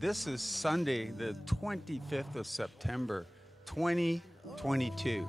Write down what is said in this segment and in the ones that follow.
This is Sunday, the 25th of September, 2022.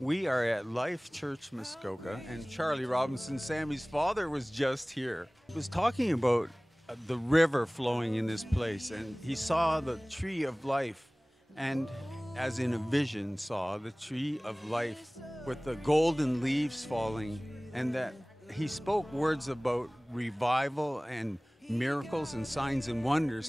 We are at Life Church Muskoka, and Charlie Robinson, Sammy's father, was just here. He was talking about uh, the river flowing in this place, and he saw the tree of life, and as in a vision, saw the tree of life with the golden leaves falling, and that he spoke words about revival and miracles and signs and wonders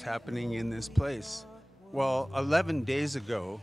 happening in this place. Well, 11 days ago,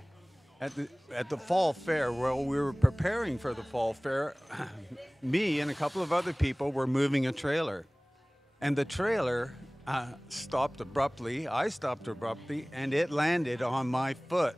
at the, at the fall fair, while we were preparing for the fall fair, me and a couple of other people were moving a trailer. And the trailer uh, stopped abruptly. I stopped abruptly, and it landed on my foot,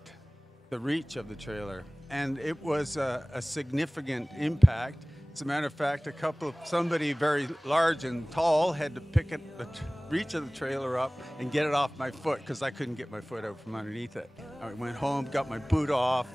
the reach of the trailer. And it was a, a significant impact. As a matter of fact, a couple of somebody very large and tall had to pick it, the reach of the trailer up and get it off my foot because I couldn't get my foot out from underneath it. I went home, got my boot off,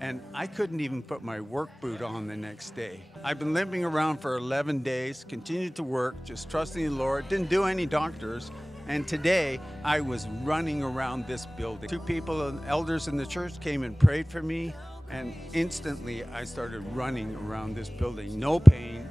and I couldn't even put my work boot on the next day. I've been limping around for 11 days, continued to work, just trusting the Lord, didn't do any doctors. And today I was running around this building. Two people, elders in the church, came and prayed for me. And instantly I started running around this building. No pain,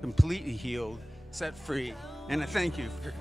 completely healed, set free. And I thank you for,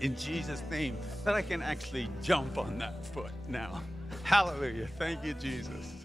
in Jesus' name, that I can actually jump on that foot now. Hallelujah. Thank you, Jesus.